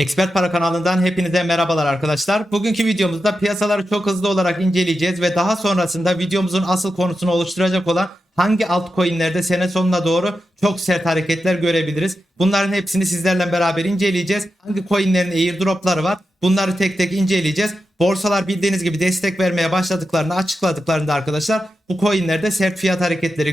Expert Para kanalından hepinize merhabalar arkadaşlar. Bugünkü videomuzda piyasaları çok hızlı olarak inceleyeceğiz ve daha sonrasında videomuzun asıl konusunu oluşturacak olan hangi altcoin'lerde sene sonuna doğru çok sert hareketler görebiliriz. Bunların hepsini sizlerle beraber inceleyeceğiz. Hangi coin'lerin airdropları var? Bunları tek tek inceleyeceğiz. Borsalar bildiğiniz gibi destek vermeye başladıklarını açıkladıklarında arkadaşlar bu coinlerde sert fiyat hareketleri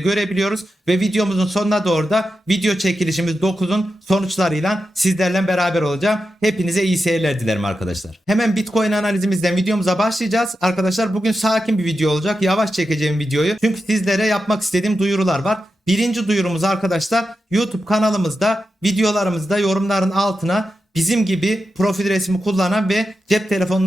görebiliyoruz. Ve videomuzun sonuna doğru da video çekilişimiz 9'un sonuçlarıyla sizlerle beraber olacağım. Hepinize iyi seyirler dilerim arkadaşlar. Hemen Bitcoin analizimizden videomuza başlayacağız. Arkadaşlar bugün sakin bir video olacak. Yavaş çekeceğim videoyu. Çünkü sizlere yapmak istediğim duyurular var. Birinci duyurumuz arkadaşlar YouTube kanalımızda videolarımızda yorumların altına bizim gibi profil resmi kullanan ve cep telefon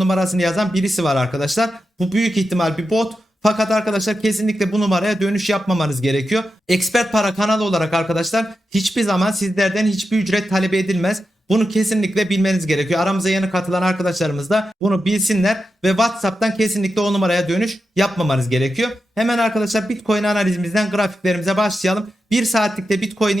numarasını yazan birisi var arkadaşlar. Bu büyük ihtimal bir bot. Fakat arkadaşlar kesinlikle bu numaraya dönüş yapmamanız gerekiyor. Expert para kanalı olarak arkadaşlar hiçbir zaman sizlerden hiçbir ücret talep edilmez. Bunu kesinlikle bilmeniz gerekiyor. Aramıza yeni katılan arkadaşlarımız da bunu bilsinler ve WhatsApp'tan kesinlikle o numaraya dönüş yapmamanız gerekiyor. Hemen arkadaşlar Bitcoin analizimizden grafiklerimize başlayalım. 1 saatlikte Bitcoin'i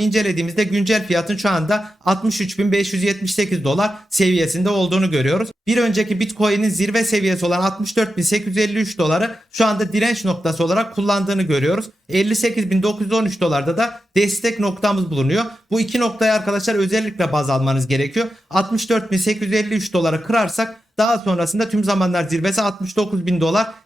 incelediğimizde güncel fiyatın şu anda 63.578 dolar seviyesinde olduğunu görüyoruz. Bir önceki Bitcoin'in zirve seviyesi olan 64.853 doları şu anda direnç noktası olarak kullandığını görüyoruz. 58.913 dolarda da destek noktamız bulunuyor. Bu iki noktayı arkadaşlar özellikle baz almanız gerekiyor. 64.853 dolara kırarsak daha sonrasında tüm zamanlar zirvesi 69 bin dolar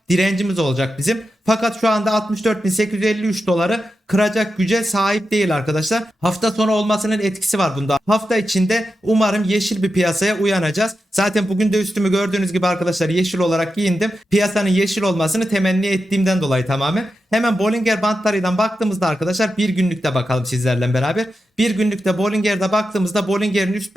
direncimiz olacak bizim. Fakat şu anda 64.853 doları kıracak güce sahip değil arkadaşlar. Hafta sonu olmasının etkisi var bunda. Hafta içinde umarım yeşil bir piyasaya uyanacağız. Zaten bugün de üstümü gördüğünüz gibi arkadaşlar yeşil olarak giyindim. Piyasanın yeşil olmasını temenni ettiğimden dolayı tamamen. Hemen Bollinger bandlarıyla baktığımızda arkadaşlar bir günlükte bakalım sizlerle beraber. Bir günlükte Bollinger'de baktığımızda Bollinger'in üst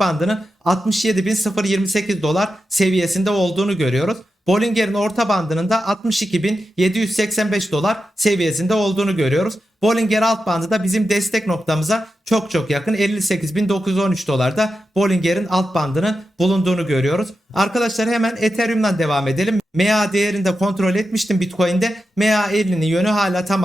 bandının 67.028 dolar seviyesinde olduğunu görüyoruz. Bollinger'in orta bandının da 62.785 dolar seviyesinde olduğunu görüyoruz. Bollinger alt bandı da bizim destek noktamıza çok çok yakın 58.913 dolarda Bollinger'in alt bandının bulunduğunu görüyoruz. Arkadaşlar hemen Ethereum'dan devam edelim. MA değerinde kontrol etmiştim Bitcoin'de. MA50'nin yönü hala tam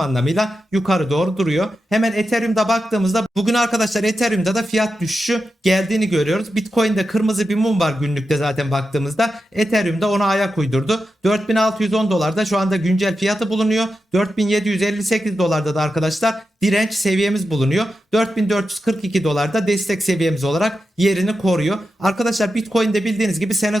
anlamıyla yukarı doğru duruyor. Hemen Ethereum'da baktığımızda bugün arkadaşlar Ethereum'da da fiyat düşüşü geldiğini görüyoruz. Bitcoin'de kırmızı bir mum var günlükte zaten baktığımızda. Ethereum'da ona ayak uydurdu. 4610 dolarda şu anda güncel fiyatı bulunuyor. 4758 dolarda da arkadaşlar direnç seviyemiz bulunuyor. 4442 dolarda destek seviyemiz olarak yerini koruyor. Arkadaşlar Bitcoin'de bildiğiniz gibi sene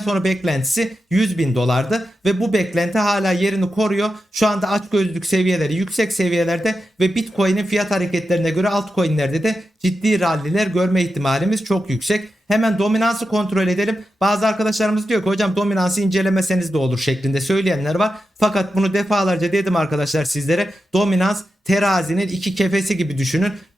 sonu beklentisi 100 bin dolardı ve bu beklenti hala yerini koruyor. Şu anda aç gözlük seviyeleri yüksek seviyelerde ve Bitcoin'in fiyat hareketlerine göre altcoin'lerde de ciddi ralliler görme ihtimalimiz çok yüksek. Hemen dominansı kontrol edelim. Bazı arkadaşlarımız diyor ki hocam dominansı incelemeseniz de olur şeklinde söyleyenler var. Fakat bunu defalarca dedim arkadaşlar sizlere. Dominans terazinin iki kefesi gibi düşünün.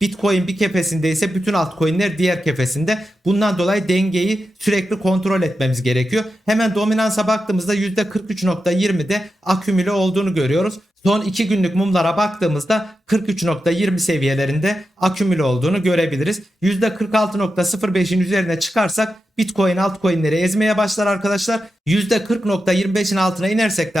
Bitcoin bir kefesinde ise bütün altcoin'ler diğer kefesinde. Bundan dolayı dengeyi sürekli kontrol etmemiz gerekiyor. Hemen dominansa baktığımızda %43.20'de akümüle olduğunu görüyoruz. Son 2 günlük mumlara baktığımızda 43.20 seviyelerinde akümüle olduğunu görebiliriz. %46.05'in üzerine çıkarsak Bitcoin altcoin'leri ezmeye başlar arkadaşlar. %40.25'in altına inersek de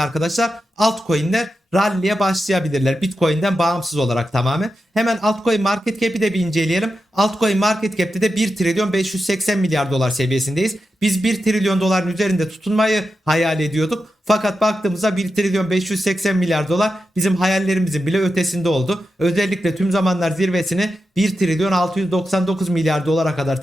arkadaşlar altcoin'ler rally'e başlayabilirler. Bitcoin'den bağımsız olarak tamamen. Hemen altcoin market cap'i de bir inceleyelim. Altcoin market cap'te de 1 trilyon 580 milyar dolar seviyesindeyiz. Biz 1 trilyon doların üzerinde tutunmayı hayal ediyorduk. Fakat baktığımızda 1 trilyon 580 milyar dolar bizim hayallerimizin bile ötesinde oldu. Özellikle tüm zamanlar zirvesini 1 trilyon 699 milyar dolara kadar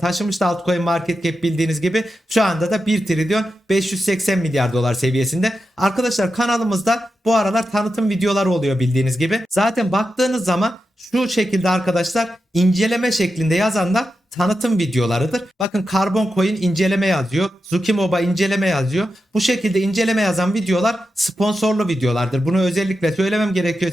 taşımıştı altcoin market cap bildiğiniz gibi. Şu anda da 1 trilyon 580 milyar dolar seviyesinde. Arkadaşlar kanalımızda bu aralar tanıtım videoları oluyor bildiğiniz gibi. Zaten baktığınız zaman şu şekilde arkadaşlar inceleme şeklinde yazanlar tanıtım videolarıdır. Bakın Carbon Coin inceleme yazıyor. Zukimoba inceleme yazıyor. Bu şekilde inceleme yazan videolar sponsorlu videolardır. Bunu özellikle söylemem gerekiyor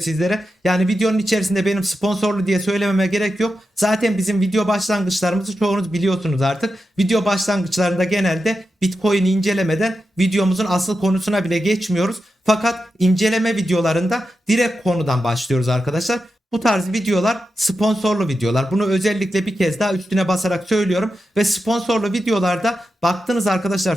sizlere. Yani videonun içerisinde benim sponsorlu diye söylememe gerek yok. Zaten bizim video başlangıçlarımızı çoğunuz biliyorsunuz artık. Video başlangıçlarında genelde Bitcoin'i incelemeden videomuzun asıl konusuna bile geçmiyoruz. Fakat inceleme videolarında direkt konudan başlıyoruz arkadaşlar. Bu tarz videolar sponsorlu videolar. Bunu özellikle bir kez daha üstüne basarak söylüyorum. Ve sponsorlu videolarda baktınız arkadaşlar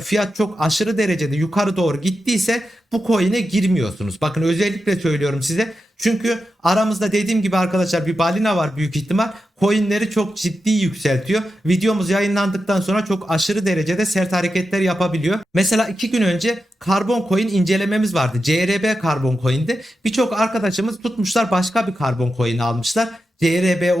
fiyat çok aşırı derecede yukarı doğru gittiyse bu coin'e girmiyorsunuz. Bakın özellikle söylüyorum size. Çünkü aramızda dediğim gibi arkadaşlar bir balina var büyük ihtimal. Coin'leri çok ciddi yükseltiyor. Videomuz yayınlandıktan sonra çok aşırı derecede sert hareketler yapabiliyor. Mesela iki gün önce karbon coin incelememiz vardı. CRB karbon coin'di. Birçok arkadaşımız tutmuşlar başka bir karbon coin almışlar. CRB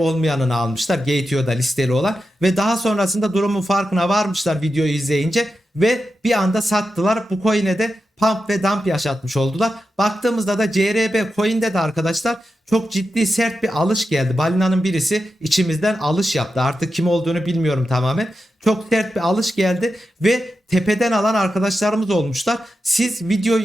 olmayanını almışlar. Gateo'da listeli olan ve daha sonrasında durumun farkına varmışlar videoyu izleyince ve bir anda sattılar. Bu coin'e de pump ve dump yaşatmış oldular. Baktığımızda da CRB coin'de de arkadaşlar çok ciddi sert bir alış geldi. Balinanın birisi içimizden alış yaptı. Artık kim olduğunu bilmiyorum tamamen. Çok sert bir alış geldi ve tepeden alan arkadaşlarımız olmuşlar. Siz videoyu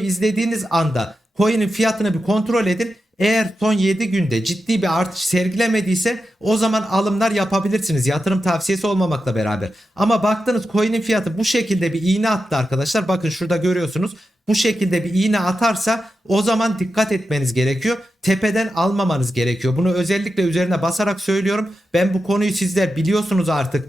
izlediğiniz anda coin'in fiyatını bir kontrol edin. Eğer son 7 günde ciddi bir artış sergilemediyse o zaman alımlar yapabilirsiniz. Yatırım tavsiyesi olmamakla beraber. Ama baktınız coin'in fiyatı bu şekilde bir iğne attı arkadaşlar. Bakın şurada görüyorsunuz. Bu şekilde bir iğne atarsa o zaman dikkat etmeniz gerekiyor. Tepeden almamanız gerekiyor. Bunu özellikle üzerine basarak söylüyorum. Ben bu konuyu sizler biliyorsunuz artık.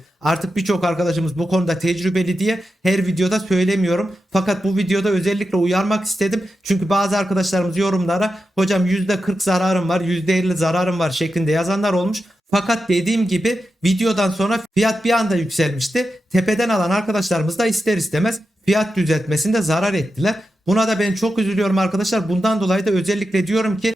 Artık birçok arkadaşımız bu konuda tecrübeli diye her videoda söylemiyorum. Fakat bu videoda özellikle uyarmak istedim. Çünkü bazı arkadaşlarımız yorumlara hocam %40 zararım var, %50 zararım var şeklinde yazanlar olmuş. Fakat dediğim gibi videodan sonra fiyat bir anda yükselmişti. Tepeden alan arkadaşlarımız da ister istemez fiyat düzeltmesinde zarar ettiler. Buna da ben çok üzülüyorum arkadaşlar. Bundan dolayı da özellikle diyorum ki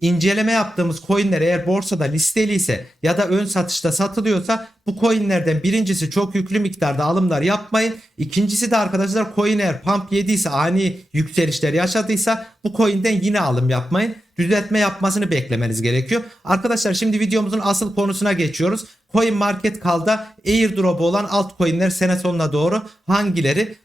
inceleme yaptığımız coinler eğer borsada listeliyse ya da ön satışta satılıyorsa bu coinlerden birincisi çok yüklü miktarda alımlar yapmayın. İkincisi de arkadaşlar coin eğer pump yediyse ani yükselişler yaşadıysa bu coinden yine alım yapmayın. Düzeltme yapmasını beklemeniz gerekiyor. Arkadaşlar şimdi videomuzun asıl konusuna geçiyoruz. Coin Market Call'da airdrop olan altcoin'ler sene sonuna doğru hangileri?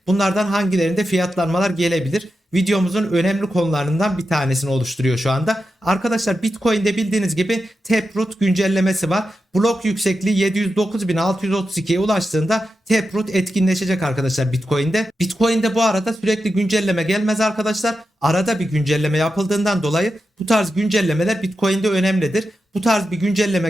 Bunlardan hangilerinde fiyatlanmalar gelebilir? Videomuzun önemli konularından bir tanesini oluşturuyor şu anda. Arkadaşlar Bitcoin'de bildiğiniz gibi Taproot güncellemesi var. Blok yüksekliği 709.632'ye ulaştığında Taproot etkinleşecek arkadaşlar Bitcoin'de. Bitcoin'de bu arada sürekli güncelleme gelmez arkadaşlar. Arada bir güncelleme yapıldığından dolayı bu tarz güncellemeler Bitcoin'de önemlidir. Bu tarz bir güncelleme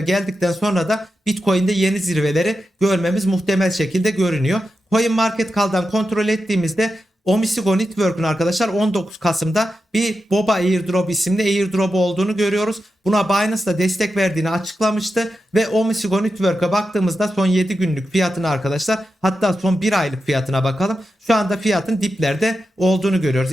geldikten sonra da Bitcoin'de yeni zirveleri görmemiz muhtemel şekilde görünüyor. Coin Market Call'dan kontrol ettiğimizde Omisigo Network'ün arkadaşlar 19 Kasım'da bir Boba Airdrop isimli airdrop olduğunu görüyoruz. Buna Binance da destek verdiğini açıklamıştı ve Omisigo Network'a baktığımızda son 7 günlük fiyatını arkadaşlar hatta son 1 aylık fiyatına bakalım. Şu anda fiyatın diplerde olduğunu görüyoruz.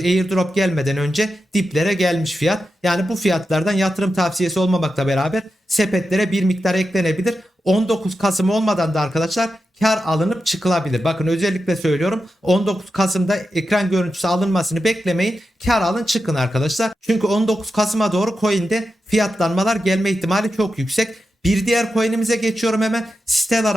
Airdrop gelmeden önce diplere gelmiş fiyat. Yani bu fiyatlardan yatırım tavsiyesi olmamakla beraber sepetlere bir miktar eklenebilir. 19 Kasım olmadan da arkadaşlar kar alınıp çıkılabilir. Bakın özellikle söylüyorum 19 Kasım'da ekran görüntüsü alınmasını beklemeyin. Kar alın çıkın arkadaşlar. Çünkü 19 Kasım'a doğru coin'de fiyatlanmalar gelme ihtimali çok yüksek. Bir diğer coin'imize geçiyorum hemen. Stellar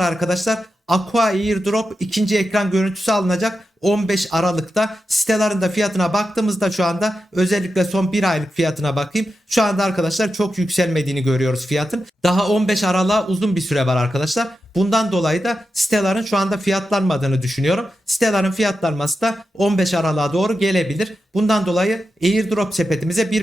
arkadaşlar. Aqua Airdrop ikinci ekran görüntüsü alınacak. 15 Aralık'ta sitelerin de fiyatına baktığımızda şu anda özellikle son bir aylık fiyatına bakayım. Şu anda arkadaşlar çok yükselmediğini görüyoruz fiyatın. Daha 15 Aralık'a uzun bir süre var arkadaşlar. Bundan dolayı da sitelerin şu anda fiyatlanmadığını düşünüyorum. Sitelerin fiyatlanması da 15 Aralık'a doğru gelebilir. Bundan dolayı airdrop sepetimize bir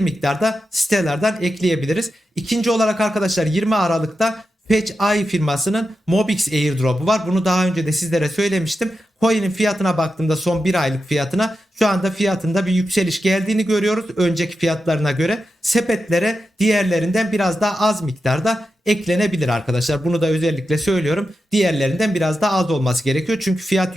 miktarda sitelerden ekleyebiliriz. İkinci olarak arkadaşlar 20 Aralık'ta Fetch AI firmasının Mobix airdrop'u var. Bunu daha önce de sizlere söylemiştim. Coin'in fiyatına baktığımda son bir aylık fiyatına şu anda fiyatında bir yükseliş geldiğini görüyoruz önceki fiyatlarına göre. Sepetlere diğerlerinden biraz daha az miktarda eklenebilir arkadaşlar. Bunu da özellikle söylüyorum. Diğerlerinden biraz daha az olması gerekiyor. Çünkü fiyat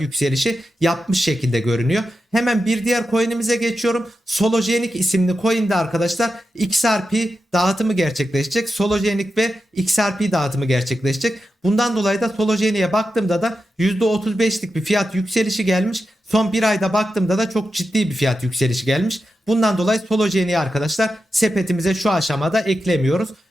yükselişi yapmış şekilde görünüyor. Hemen bir diğer coin'imize geçiyorum. Sologenik isimli coin'de arkadaşlar XRP dağıtımı gerçekleşecek. Sologenik ve XRP dağıtımı gerçekleşecek. Bundan dolayı da Sologenik'e baktığımda da %35'lik bir fiyat yükselişi gelmiş. Son bir ayda baktığımda da çok ciddi bir fiyat yükselişi gelmiş. Bundan dolayı Sologenik'i arkadaşlar sepetimize şu aşamada eklemiyoruz.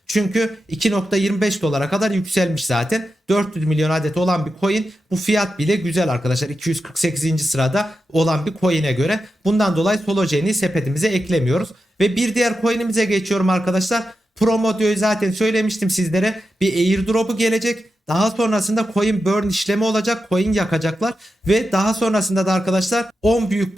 Çünkü 2.25 dolara kadar yükselmiş zaten. 400 milyon adet olan bir coin bu fiyat bile güzel arkadaşlar. 248. sırada olan bir coin'e göre. Bundan dolayı Sologenik'i sepetimize eklemiyoruz. Ve bir diğer coin'imize geçiyorum arkadaşlar. Promo diyor zaten söylemiştim sizlere. Bir airdrop'u gelecek. Daha sonrasında coin burn işlemi olacak. Coin yakacaklar ve daha sonrasında da arkadaşlar 10 büyük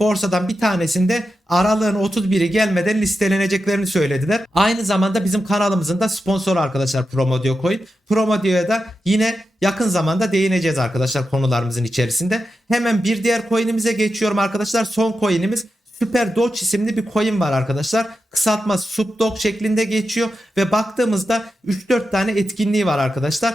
borsadan bir tanesinde aralığın 31'i gelmeden listeleneceklerini söylediler. Aynı zamanda bizim kanalımızın da sponsoru arkadaşlar Promodio Coin. Promodio'ya da yine yakın zamanda değineceğiz arkadaşlar konularımızın içerisinde. Hemen bir diğer coin'imize geçiyorum arkadaşlar. Son coin'imiz Super Doge isimli bir coin var arkadaşlar. Kısaltma Subdog şeklinde geçiyor ve baktığımızda 3-4 tane etkinliği var arkadaşlar.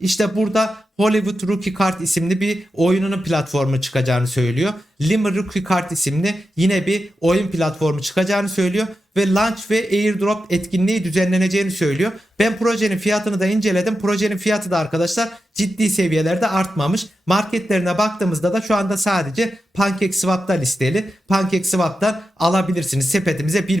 İşte burada Hollywood Rookie Card isimli bir oyununun platformu çıkacağını söylüyor. Limmer Rookie Card isimli yine bir oyun platformu çıkacağını söylüyor ve Launch ve Airdrop etkinliği düzenleneceğini söylüyor. Ben projenin fiyatını da inceledim. Projenin fiyatı da arkadaşlar ciddi seviyelerde artmamış. Marketlerine baktığımızda da şu anda sadece PancakeSwap'ta listeli. PancakeSwap'tan alabilirsiniz. Sepetimize bir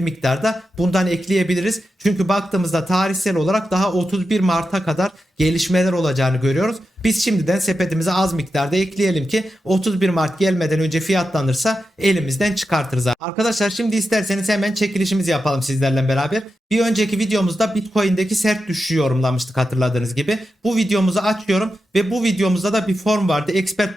miktarda bundan ekleyebiliriz. Çünkü baktığımızda tarihsel olarak daha 31 Mart'a kadar gelişmeler olacağını görüyoruz. Biz şimdiden sepetimize az miktarda ekleyelim ki 31 Mart gelmeden önce fiyatlanırsa elimizden çıkartırız. Arkadaşlar şimdi isterseniz hemen çekilişimizi yapalım sizlerle beraber. Bir önceki videomuzda Bitcoin'deki sert düşüşü yorumlamıştık hatırladığınız gibi. Bu videomuzu açıyorum ve bu videomuzda da bir form vardı. Expert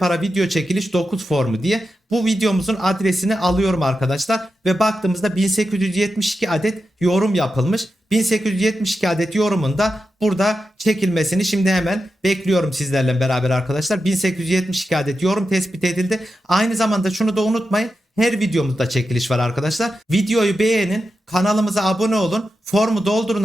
para video çekiliş 9 formu diye. Bu videomuzun adresini alıyorum arkadaşlar ve baktığımızda 1872 adet yorum yapılmış. 1872 adet yorumun da burada çekilmesini şimdi hemen bekliyorum sizlerle beraber arkadaşlar. 1872 adet yorum tespit edildi. Aynı zamanda şunu da unutmayın. Her videomuzda çekiliş var arkadaşlar. Videoyu beğenin, kanalımıza abone olun, formu doldurun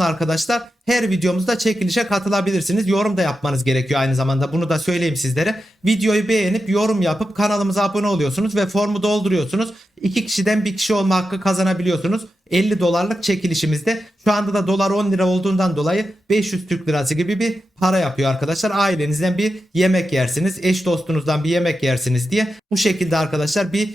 arkadaşlar. Her videomuzda çekilişe katılabilirsiniz. Yorum da yapmanız gerekiyor aynı zamanda. Bunu da söyleyeyim sizlere. Videoyu beğenip yorum yapıp kanalımıza abone oluyorsunuz ve formu dolduruyorsunuz. İki kişiden bir kişi olma hakkı kazanabiliyorsunuz. 50 dolarlık çekilişimizde. Şu anda da dolar 10 lira olduğundan dolayı 500 Türk lirası gibi bir para yapıyor arkadaşlar. Ailenizden bir yemek yersiniz. Eş dostunuzdan bir yemek yersiniz diye. Bu şekilde arkadaşlar bir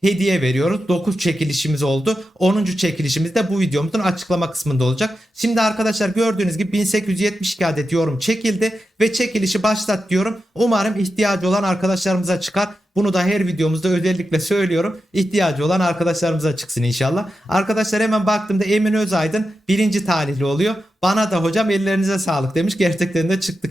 hediye veriyoruz. 9 çekilişimiz oldu. 10. çekilişimiz de bu videomuzun açıklama kısmında olacak. Şimdi arkadaşlar gördüğünüz gibi 1872 adet yorum çekildi ve çekilişi başlat diyorum. Umarım ihtiyacı olan arkadaşlarımıza çıkar. Bunu da her videomuzda özellikle söylüyorum. İhtiyacı olan arkadaşlarımıza çıksın inşallah. Arkadaşlar hemen baktığımda Emin Özaydın birinci talihli oluyor. Bana da hocam ellerinize sağlık demiş. Gerçekten de çıktı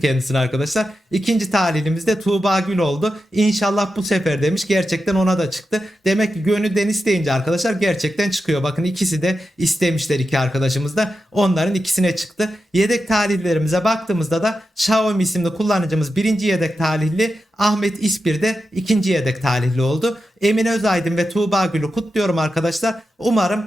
kendisine arkadaşlar. İkinci talihlimiz de Tuğba Gül oldu. İnşallah bu sefer demiş. Gerçekten ona da çıktı. Demek ki gönülden isteyince arkadaşlar gerçekten çıkıyor. Bakın ikisi de istemişler iki arkadaşımız da. Onların ikisine çıktı. Yedek talihlerimize baktığımızda da Xiaomi isimli kullanıcımız birinci yedek talihli. Ahmet İspir de ikinci yedek talihli oldu. Emine Özaydın ve Tuğba Gül'ü kutluyorum arkadaşlar. Umarım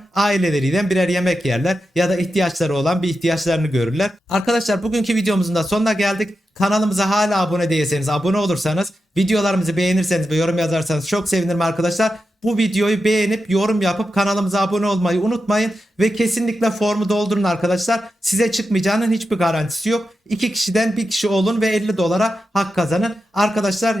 aileleriyle birer yemek yerler ya da ihtiyaçları olan bir ihtiyaçlarını görürler. Arkadaşlar bugünkü videomuzun da sonuna geldik. Kanalımıza hala abone değilseniz abone olursanız videolarımızı beğenirseniz ve yorum yazarsanız çok sevinirim arkadaşlar. Bu videoyu beğenip yorum yapıp kanalımıza abone olmayı unutmayın ve kesinlikle formu doldurun arkadaşlar. Size çıkmayacağının hiçbir garantisi yok. İki kişiden bir kişi olun ve 50 dolara hak kazanın. Arkadaşlar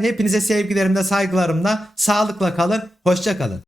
hepinize sevgilerimle saygılarımla sağlıkla kalın. Hoşça kalın.